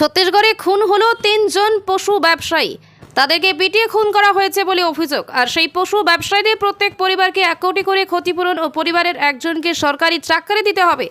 ছত্তিশগড়ে খুন হলো তিনজন পশু ব্যবসায়ী। তাদেরকে পিটিয়ে খুন করা হয়েছে বলে অভিযোগ। আর সেই পশু ব্যবসায়ীদের প্রত্যেক পরিবারকে এক কোটি করে ক্ষতিপূরণ ও পরিবারের একজনকে সরকারি চাকরি দিতে হবে।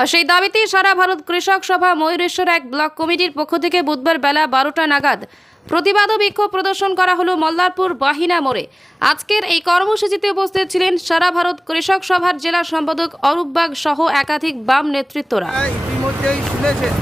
আর সেই দাবিতেই সারা ভারত কৃষক সভা ময়ূরেশ্বর এক ব্লক কমিটির পক্ষ থেকে বুধবার বেলা বারোটা নাগাদ প্রতিবাদ ও বিক্ষোভ প্রদর্শন করা হলো মল্লারপুর বাহিনা মোড়ে। আজকের এই কর্মসূচিতে উপস্থিত ছিলেন সারা ভারত কৃষক সভার জেলা সম্পাদক অরূপ বাগ সহ একাধিক বাম নেতৃত্বরা। ইতিমধ্যেই শুনেছেন।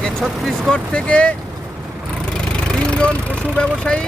যে ছত্তিশগড় থেকে তিনজন পশু ব্যবসায়ী,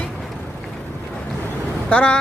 তারা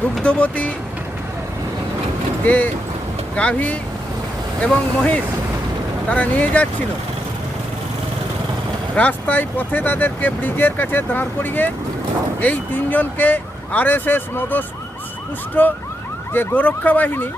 দুগ্ধবতী, যে গাভী এবং মহিষ তারা নিয়ে যাচ্ছিল। রাস্তায় পথে তাদেরকে ব্রিজের কাছে দাঁড় করিয়ে এই তিনজনকে আরএসএস মদস্পুষ্ট যে গোরক্ষা বাহিনী,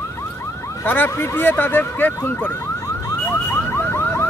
তারা পিটিয়ে তাদেরকে খুন করে।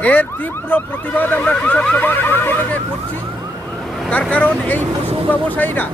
এর তীব্র প্রতিবাদ আমরা কৃষক সভার পক্ষ থেকে করছি। তার কারণ এই পশু ব্যবসায়ীরা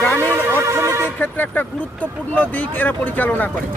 গ্রামীণ অর্থনীতির ক্ষেত্রে একটা গুরুত্বপূর্ণ দিক এরা পরিচালনা করে।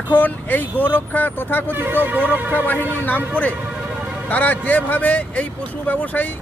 এখন এই গৌরক্ষা তথাকথিত গৌরক্ষা বাহিনীর নাম করে তারা যেভাবে এই পশু ব্যবসায়ী,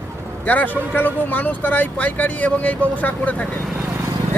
যারা সংখ্যালঘু মানুষ, তারা এই পাইকারি এবং এই ব্যবসা করে থাকে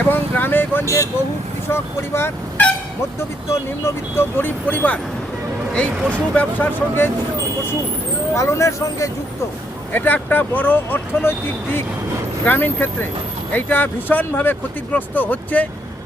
এবং গ্রামে গঞ্জের বহু কৃষক পরিবার, মধ্যবিত্ত, নিম্নবিত্ত, গরিব পরিবার এই পশু ব্যবসার সঙ্গে, পশু পালনের সঙ্গে যুক্ত। এটা একটা বড় অর্থনৈতিক দিক গ্রামীণ ক্ষেত্রে। এইটা ভীষণভাবে ক্ষতিগ্রস্ত হচ্ছে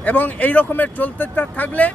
এবং এই রকমের চলতে থাকলে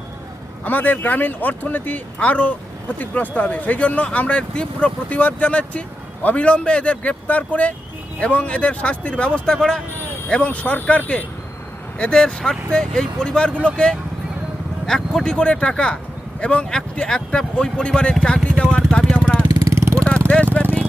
আমাদের গ্রামীণ অর্থনীতি আরও ক্ষতিগ্রস্ত হবে। সেই জন্য আমরা এর তীব্র প্রতিবাদ জানাচ্ছি। অবিলম্বে এদের গ্রেপ্তার করে এবং এদের শাস্তির ব্যবস্থা করা এবং সরকারকে এদের স্বার্থে এই পরিবারগুলোকে এক কোটি করে টাকা এবং একটি একটা ওই পরিবারের চাকরি দেওয়ার দাবি আমরা গোটা দেশব্যাপী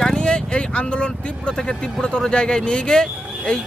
জানিয়ে এই আন্দোলন তীব্র থেকে তীব্রতর জায়গায় নিয়ে গিয়ে এই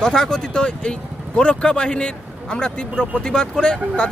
তথাকথিত এই গোরক্ষা বাহিনীর আমরা তীব্র প্রতিবাদ করে তাদের